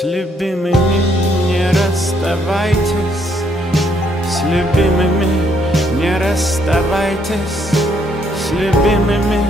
С любимыми не расставайтесь. С любимыми не расставайтесь. С любимыми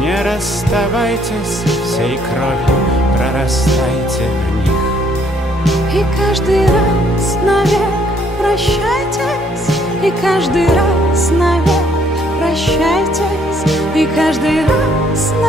не расставайтесь. Всей кровью прорастайте в них. И каждый раз навек прощайтесь. И каждый раз навек прощайтесь. И каждый раз навек